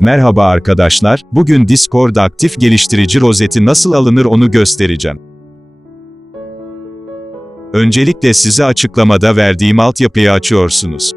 Merhaba arkadaşlar, bugün Discord aktif geliştirici rozeti nasıl alınır onu göstereceğim. Öncelikle size açıklamada verdiğim altyapıyı açıyorsunuz.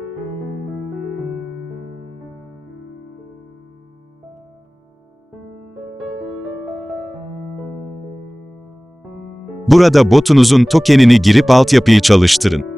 Burada botunuzun tokenini girip altyapıyı çalıştırın.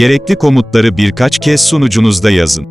Gerekli komutları birkaç kez sunucunuzda yazın.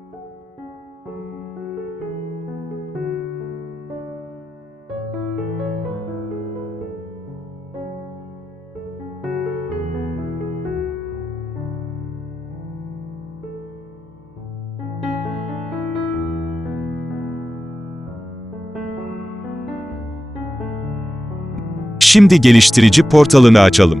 Şimdi geliştirici portalını açalım.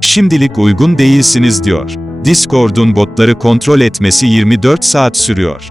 Şimdilik uygun değilsiniz diyor. Discord'un botları kontrol etmesi 24 saat sürüyor.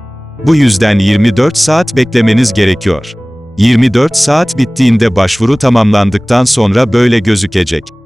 Bu yüzden 24 saat beklemeniz gerekiyor. 24 saat bittiğinde başvuru tamamlandıktan sonra böyle gözükecek.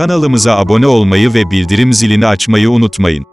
Kanalımıza abone olmayı ve bildirim zilini açmayı unutmayın.